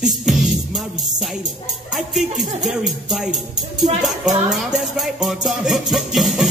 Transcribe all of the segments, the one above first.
This speech is my recital. I think it's very vital. To Right. Dr. Around. That's right. On top. Introduce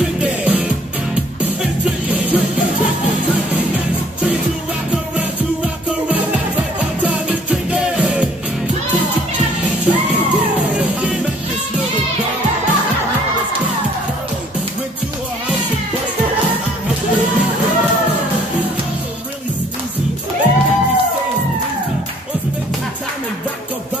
rock up.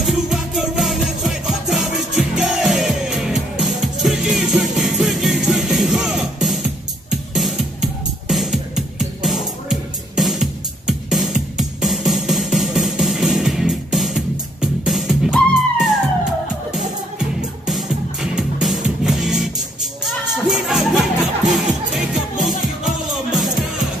When I wake up, people take up most of oh my time.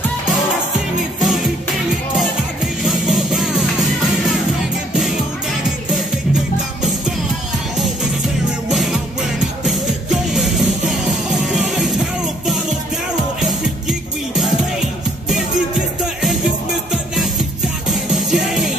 I sing I. I'm not bragging, people they think I'm a star. Always tearing what I'm wearing, I think they're going carol, every gig we nasty. Yeah!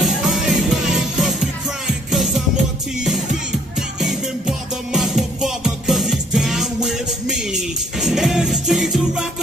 It's time to rock